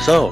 So,